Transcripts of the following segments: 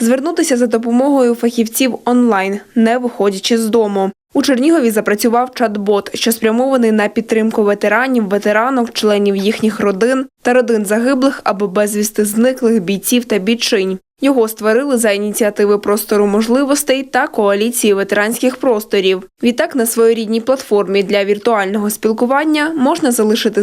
звернутися за допомогою фахівців онлайн, не виходячи з дому. У Чернігові запрацював чат-бот, що спрямований на підтримку ветеранів, ветеранок, членів їхніх родин та родин загиблих або безвісти зниклих бійців та бійчинь. Його створили за ініціативи простору можливостей та коаліції ветеранських просторів. Відтак на своєрідній платформі для віртуального спілкування можна залишити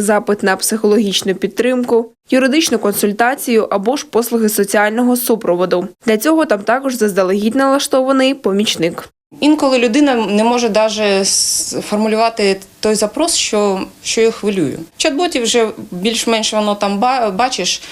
запит на психологічну підтримку, юридичну консультацію або ж послуги соціального супроводу. Для цього там також заздалегідь налаштований помічник. Інколи людина не може навіть сформулювати той запрос, що, що її хвилює. В чат-боті вже більш-менш воно там ба- бачиш,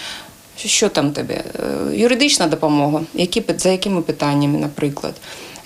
що там тебе. Е, Юридична допомога, які, за якими питаннями, наприклад.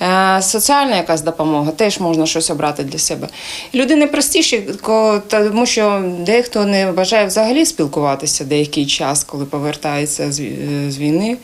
Е, Соціальна якась допомога, теж можна щось обрати для себе. Людини простіше, ко- тому що дехто не бажає взагалі спілкуватися деякий час, коли повертається з війни,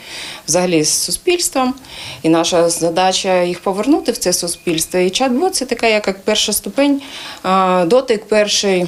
взагалі з суспільством. І наша задача їх повернути в це суспільство. І чат-бот це така, як, перша ступень, е, дотик перший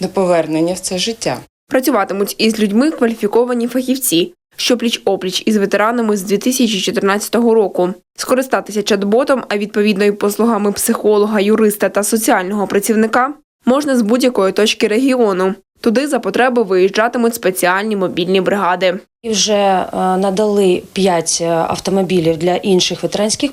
до повернення в це життя. Працюватимуть із людьми кваліфіковані фахівці, що пліч-опліч із ветеранами з 2014 року. Скористатися чат-ботом, а відповідно й послугами психолога, юриста та соціального працівника можна з будь-якої точки регіону. Туди за потреби виїжджатимуть спеціальні мобільні бригади. І вже е, надали 5 автомобілів для інших ветеранських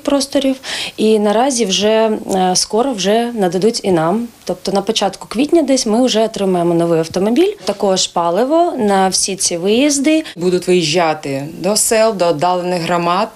просторів, і наразі вже е, скоро вже нададуть і нам. Тобто на початку квітня десь ми вже отримаємо новий автомобіль. Також паливо на всі ці виїзди. Будуть виїжджати до сел, до віддалених громад,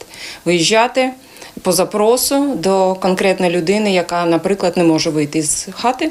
виїжджати по запросу до конкретної людини, яка, наприклад, не може вийти з хати.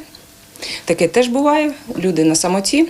Таке теж буває. Люди на самоті,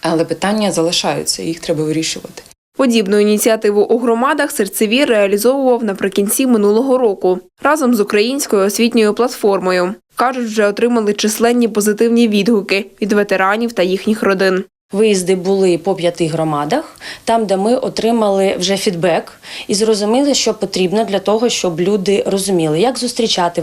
але питання залишаються, їх треба вирішувати. Подібну ініціативу у громадах серцевір реалізовував наприкінці минулого року разом з українською освітньою платформою. Кажуть, вже отримали численні позитивні відгуки від ветеранів та їхніх родин. Виїзди були по п'яти громадах, там, де ми отримали вже фідбек і зрозуміли, що потрібно для того, щоб люди розуміли, як зустрічати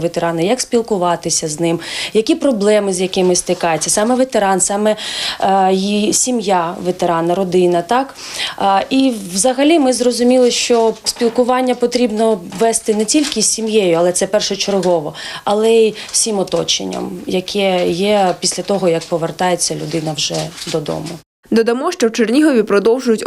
ветерана, як спілкуватися з ним, які проблеми з якими стикається саме ветеран, саме е, її сім'я ветерана, родина. Так Е, і взагалі ми зрозуміли, що спілкування потрібно вести не тільки з сім'єю, але це першочергово, але й всім оточенням, яке є після того, як повертається людина вже додому. Додамо, що в Чернігові продовжують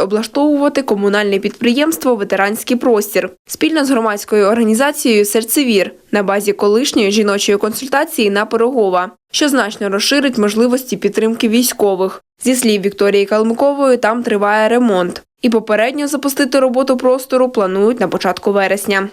облаштовувати комунальне підприємство Ветеранський простір спільно з громадською організацією Серцевір на базі колишньої жіночої консультації на Пирогова, що значно розширить можливості підтримки військових. Зі слів Вікторії Калмикової, там триває ремонт, і попередньо запустити роботу простору планують на початку вересня.